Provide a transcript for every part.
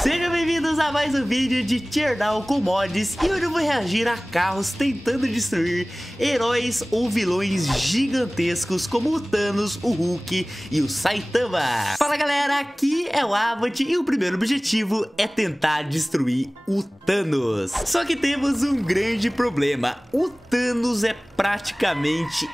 Sejam bem-vindos a mais um vídeo de Teardown com mods e hoje eu vou reagir a carros tentando destruir heróis ou vilões gigantescos como o Thanos, o Hulk e o Saitama. Fala galera, aqui é o Avat e o primeiro objetivo é tentar destruir o Thanos. Só que temos um grande problema, o Thanos é praticamente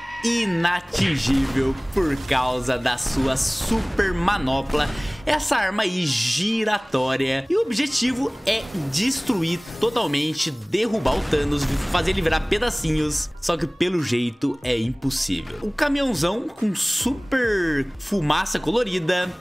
inatingível por causa da sua super manopla essa arma aí giratória. E o objetivo é destruir totalmente, derrubar o Thanos, fazer ele virar pedacinhos. Só que pelo jeito é impossível. O caminhãozão com super fumaça colorida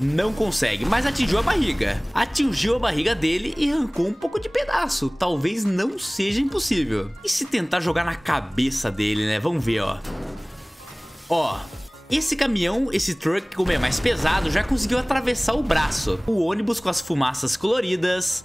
não consegue, mas atingiu a barriga. Atingiu a barriga dele e arrancou um pouco de pedaço. Talvez não seja impossível. E se tentar jogar na cabeça dele, né? Vamos ver, ó. Ó, esse caminhão, esse truck, como é mais pesado, já conseguiu atravessar o braço. O ônibus com as fumaças coloridas...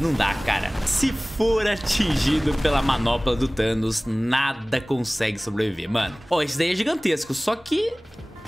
Não dá, cara. Se for atingido pela manopla do Thanos, nada consegue sobreviver, mano. Ó, esse daí é gigantesco, só que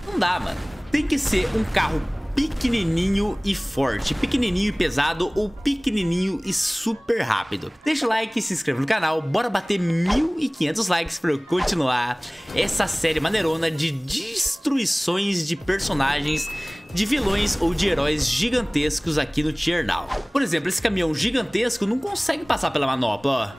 não dá, mano. Tem que ser um carro pequenininho e forte, pequenininho e pesado ou pequenininho e super rápido. Deixa o like, se inscreva no canal, bora bater 1.500 likes para eu continuar essa série maneirona de destruições de personagens de vilões ou de heróis gigantescos aqui no Tier. Por exemplo, esse caminhão gigantesco não consegue passar pela manopla,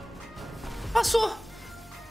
ó. Passou.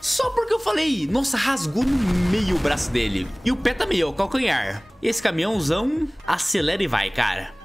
Só porque eu falei, nossa, rasgou no meio o braço dele. E o pé também, ó, o calcanhar. Esse caminhãozão acelera e vai, cara.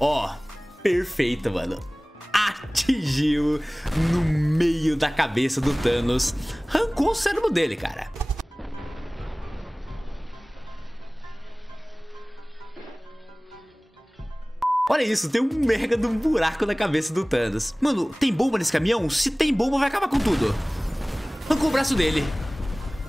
Ó, perfeito, mano. Atingiu no meio da cabeça do Thanos. Arrancou o cérebro dele, cara. Olha isso, tem um mega de um buraco na cabeça do Thanos. Mano, tem bomba nesse caminhão? Se tem bomba, vai acabar com tudo. Arrancou o braço dele.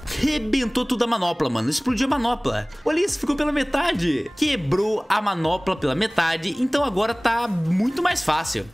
Rebentou tudo a manopla, mano. Explodiu a manopla. Olha isso, ficou pela metade. Quebrou a manopla pela metade. Então agora tá muito mais fácil.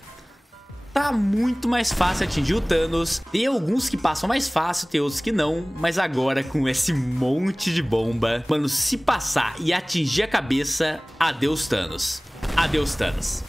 Tá muito mais fácil atingir o Thanos. Tem alguns que passam mais fácil, tem outros que não. Mas agora com esse monte de bomba... Mano, se passar e atingir a cabeça... Adeus, Thanos. Adeus, Thanos.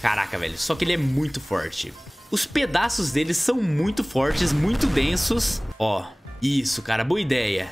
Caraca, velho. Só que ele é muito forte. Os pedaços deles são muito fortes, muito densos. Ó, isso, cara, boa ideia.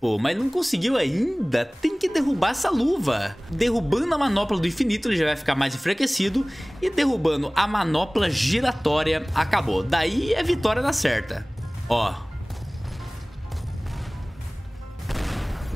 Pô, mas não conseguiu ainda? Tem que derrubar essa luva. Derrubando a manopla do infinito, ele já vai ficar mais enfraquecido. E derrubando a manopla giratória, acabou. Daí é vitória na certa. Ó.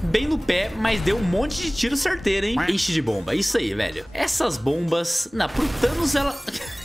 Bem no pé, mas deu um monte de tiro certeiro, hein? Enche de bomba. Isso aí, velho. Essas bombas... Na, pro Thanos, ela...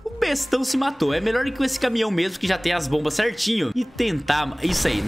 o bestão se matou. É melhor ir com esse caminhão mesmo, que já tem as bombas certinho. E tentar... Isso aí.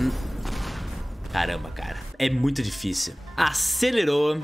Caramba, cara. É muito difícil. Acelerou.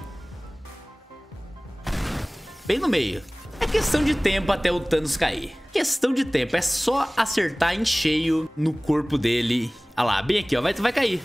Bem no meio. É questão de tempo até o Thanos cair. Questão de tempo. É só acertar em cheio no corpo dele. Olha lá, bem aqui, ó. Vai, vai cair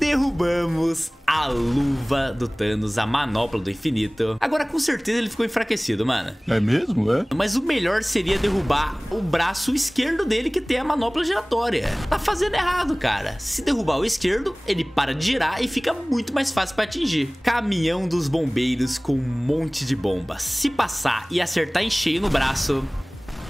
derrubamos a luva do Thanos, a manopla do infinito. Agora, com certeza, ele ficou enfraquecido, mano. É mesmo, é? Mas o melhor seria derrubar o braço esquerdo dele, que tem a manopla giratória. Tá fazendo errado, cara. Se derrubar o esquerdo, ele para de girar e fica muito mais fácil pra atingir. Caminhão dos bombeiros com um monte de bomba. Se passar e acertar em cheio no braço,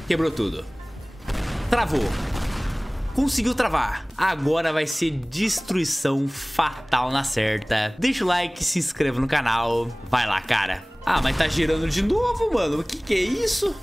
quebrou tudo. Travou. Conseguiu travar. Agora vai ser destruição fatal na certa. Deixa o like, se inscreva no canal. Vai lá, cara. Ah, mas tá girando de novo, mano. O que que é isso?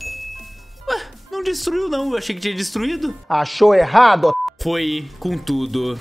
Ué, não destruiu não. Eu achei que tinha destruído. Achou errado. Foi com tudo.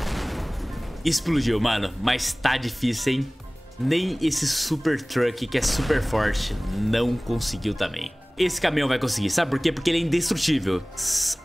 Explodiu, mano. Mas tá difícil, hein? Nem esse super truck, que é super forte, não conseguiu também. Esse caminhão vai conseguir, sabe por quê? Porque ele é indestrutível.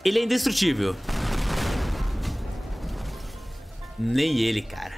Ele é indestrutível. Nem ele, cara.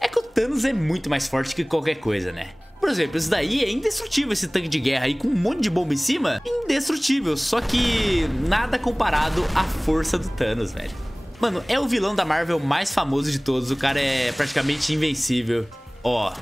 É que o Thanos é muito mais forte que qualquer coisa, né? Por exemplo, isso daí é indestrutível, esse tanque de guerra aí com um monte de bomba em cima. Indestrutível, só que nada comparado à força do Thanos, velho. Mano, é o vilão da Marvel mais famoso de todos. O cara é praticamente invencível. Ó,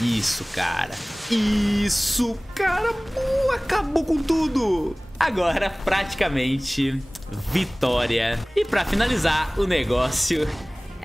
isso, cara. Isso, cara. Uh, acabou com tudo. Agora, praticamente, vitória. E pra finalizar o negócio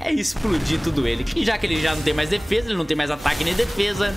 é explodir tudo ele. E já que ele já não tem mais defesa, ele não tem mais ataque nem defesa,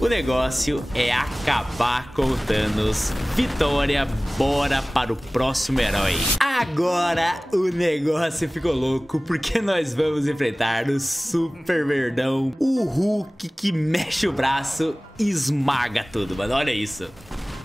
o negócio é acabar com o Thanos. Vitória, bora para o próximo herói. Agora o negócio ficou louco, porque nós vamos enfrentar o Super Verdão, o Hulk que mexe o braço e esmaga tudo, mano. Olha isso.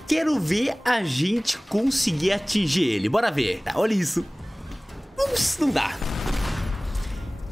Quero ver a gente conseguir atingir ele. Bora ver. Tá, olha isso. Ups, não dá.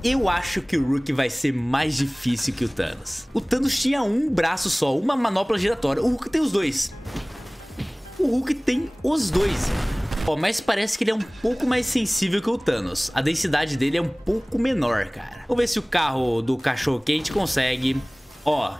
Eu acho que o Rook vai ser mais difícil que o Thanos. O Thanos tinha um braço só, uma manopla giratória. O Hulk tem os dois. O Hulk tem os dois. Ó, mas parece que ele é um pouco mais sensível que o Thanos. A densidade dele é um pouco menor, cara. Vamos ver se o carro do cachorro quente consegue. Ó,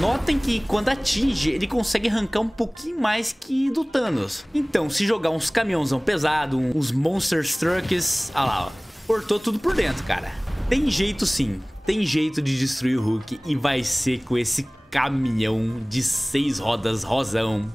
Notem que quando atinge, ele consegue arrancar um pouquinho mais que do Thanos. Então, se jogar uns caminhãozão pesado, uns Monster Trucks... Ah lá, ó. Cortou tudo por dentro, cara. Tem jeito sim, tem jeito de destruir o Hulk e vai ser com esse caminhão de seis rodas rosão.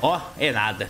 Ó, é nada.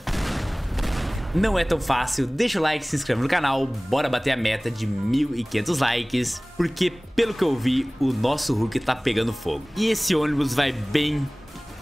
Não é tão fácil, deixa o like, se inscreve no canal, bora bater a meta de 1.500 likes, porque pelo que eu vi, o nosso Hulk tá pegando fogo. E esse ônibus vai bem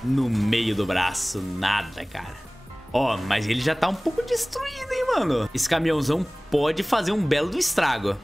no meio do braço, nada, cara. Ó, mas ele já tá um pouco destruído, hein, mano? Esse caminhãozão pode fazer um belo do estrago.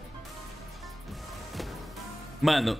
Mano,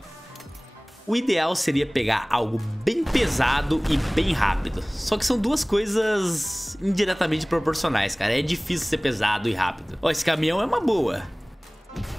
o ideal seria pegar algo bem pesado e bem rápido. Só que são duas coisas indiretamente proporcionais, cara. É difícil ser pesado e rápido. Ó, esse caminhão é uma boa.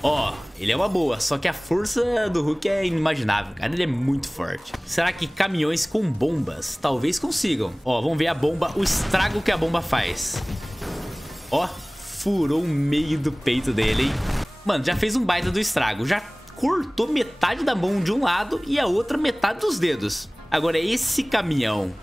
Ó, ele é uma boa, só que a força do Hulk é inimaginável, cara, ele é muito forte. Será que caminhões com bombas talvez consigam? Ó, vamos ver a bomba, o estrago que a bomba faz. Ó, furou o meio do peito dele, hein? Mano, já fez um baita do estrago, já cortou metade da mão de um lado e a outra metade dos dedos. Agora esse caminhão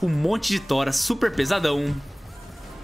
com um monte de tora super pesadão.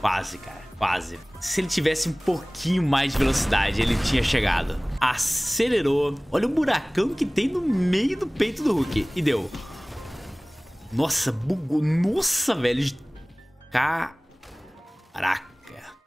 Quase, cara, quase. Se ele tivesse um pouquinho mais de velocidade, ele tinha chegado. Acelerou. Olha o buracão que tem no meio do peito do Hulk. E deu. Nossa, bugou. Nossa, velho. Caraca.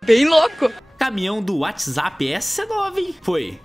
Bem louco. Caminhão do WhatsApp S9, hein? Foi.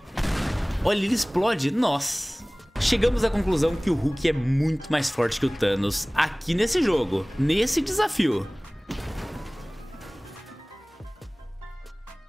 Olha, ele explode. Nossa. Chegamos à conclusão que o Hulk é muito mais forte que o Thanos aqui nesse jogo, nesse desafio.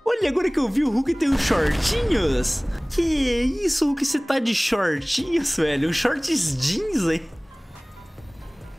Olha, agora que eu vi o Hulk tem uns shortinhos. Que isso, Hulk, você tá de shortinhos, velho? Uns shorts jeans, hein?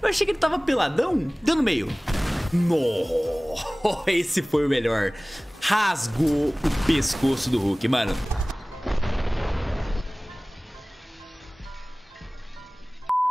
Eu achei que ele tava peladão. Deu no meio. Nossa, esse foi o melhor. Rasgou o pescoço do Hulk, mano.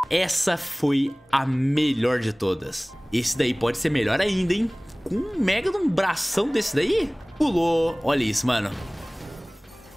Essa foi a melhor de todas. Esse daí pode ser melhor ainda, hein? Com um mega de um bração desse daí? Pulou. Olha isso, mano.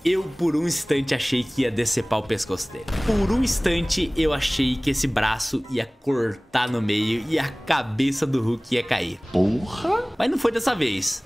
Eu, por um instante, achei que ia decepar o pescoço dele. Por um instante, eu achei que esse braço ia cortar no meio e a cabeça do Hulk ia cair. Porra! Mas não foi dessa vez.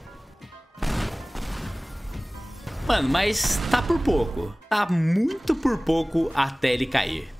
Mano, mas tá por pouco. Tá muito por pouco até ele cair.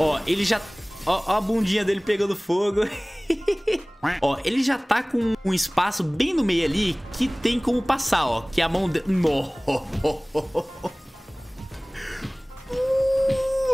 Ó, ele já... Ó, ó a bundinha dele pegando fogo. ó, ele já tá com um espaço bem no meio ali que tem como passar, ó. Que a mão dele...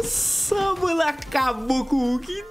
Nossa, mano, acabou com o Hulk.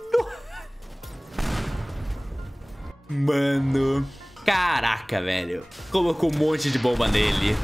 Mano... Caraca, velho. Colocou um monte de bomba nele.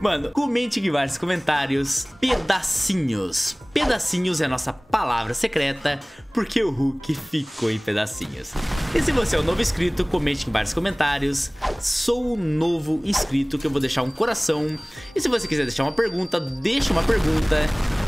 Mano, comente aqui vários comentários. Pedacinhos. Pedacinhos é a nossa palavra secreta, porque o Hulk ficou em pedacinhos. E se você é um novo inscrito, comente em vários comentários. Sou um novo inscrito, que eu vou deixar um coração. E se você quiser deixar uma pergunta, deixa uma pergunta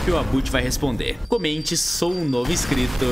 que o Abut vai responder. Comente, sou um novo inscrito,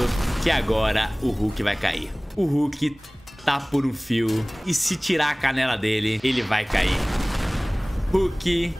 que agora o Hulk vai cair. O Hulk tá por um fio e se tirar a canela dele, ele vai cair. Hulk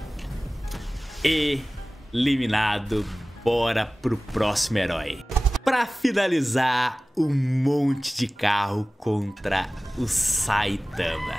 eliminado. Bora pro próximo herói. Pra finalizar, um monte de carro contra o Saitama.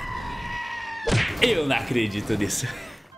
Eu não acredito nisso.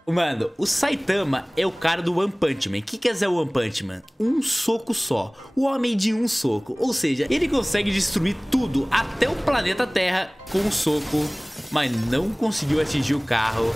Mano, o Saitama é o cara do One Punch Man. O que quer dizer o One Punch Man? Um soco só. O homem de um soco. Ou seja, ele consegue destruir tudo, até o planeta Terra, com um soco. Mas não conseguiu atingir o carro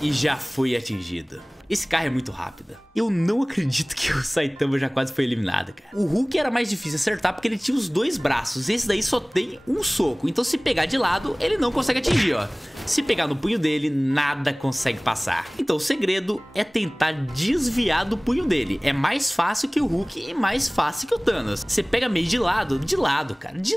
E já foi atingido. Esse carro é muito rápido. Eu não acredito que o Saitama já quase foi eliminado, cara. O Hulk era mais difícil acertar porque ele tinha os dois braços. Esse daí só tem um soco. Então se pegar de lado, ele não consegue atingir, ó. Se pegar no punho dele, nada consegue passar. Então o segredo é tentar desviar do punho dele. É mais fácil que o Hulk e mais fácil que o Thanos. Você pega meio de lado, de lado, cara, de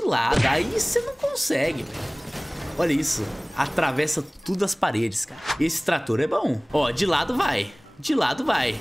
lado. Aí você não consegue, velho. Olha isso, atravessa tudo as paredes, cara. Esse trator é bom. Ó, de lado vai, de lado vai.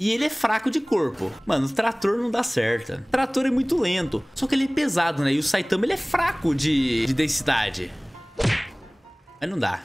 E ele é fraco de corpo. Mano, o trator não dá certo. O trator é muito lento. Só que ele é pesado, né? E o Saitama, ele é fraco de, de densidade. Mas não dá.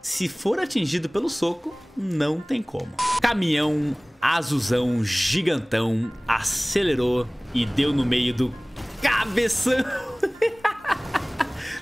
Se for atingido pelo soco, não tem como. Caminhão azulzão gigantão acelerou e deu no meio do cabeção.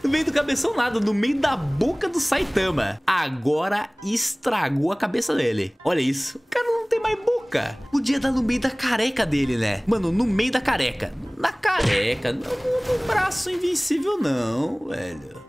No meio do cabeção nada, no meio da boca do Saitama. Agora estragou a cabeça dele. Olha isso. O cara não tem mais boca. Podia dar no meio da careca dele, né? Mano, no meio da careca. Na careca. Não no braço invencível, não, velho.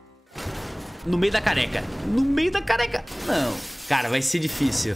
No meio da careca. No meio da careca. Não. Cara, vai ser difícil.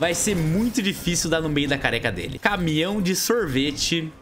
Vai ser muito difícil dar no meio da careca dele. Caminhão de sorvete.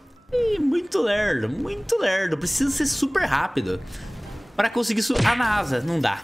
Muito lerdo, muito lerdo. Precisa ser super rápido para conseguir subir. Ah, na asa, não dá.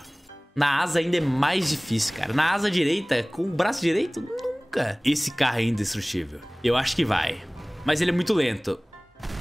Na asa ainda é mais difícil, cara. Na asa direita, com o braço direito, nunca. Esse carro é indestrutível. Eu acho que vai. Mas ele é muito lento.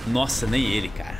Nossa, nem ele, cara.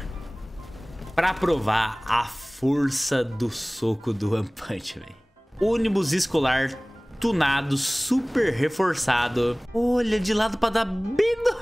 Pra provar a força do soco do One Punch, velho. Ônibus escolar tunado, super reforçado. Olha, de lado pra dar bem no...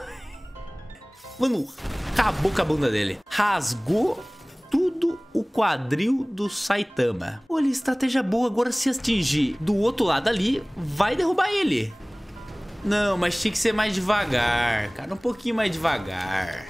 Mano, acabou com a bunda dele. Rasgou tudo o quadril do Saitama. Olha, estratégia boa. Agora se atingir do outro lado ali, vai derrubar ele. Não, mas tinha que ser mais devagar, cara. Um pouquinho mais devagar.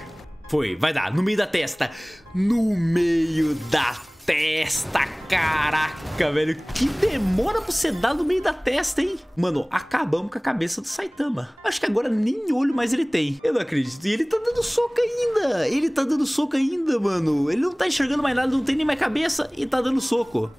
Foi, vai dar. No meio da testa. No meio da testa, caraca, velho. Que demora pra você dar no meio da testa, hein? Mano, acabamos com a cabeça do Saitama. Acho que agora nem olho mais ele tem. Eu não acredito. E ele tá dando soco ainda. Ele tá dando soco ainda, mano. Ele não tá enxergando mais nada, não tem nem mais cabeça e tá dando soco.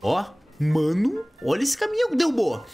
Ó, mano, olha esse caminhão. Deu boa.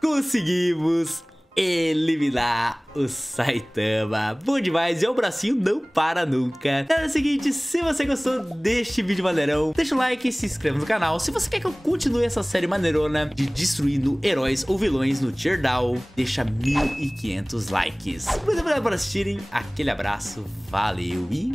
Conseguimos eliminar o Saitama. Bom demais, e o bracinho não para nunca. É o seguinte, se você gostou deste vídeo maneirão, deixa o like e se inscreva no canal. Se você quer que eu continue essa série maneirona de destruindo heróis ou vilões no Tier Down, deixa 1500 likes. Muito obrigado por assistirem, aquele abraço, valeu e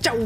tchau!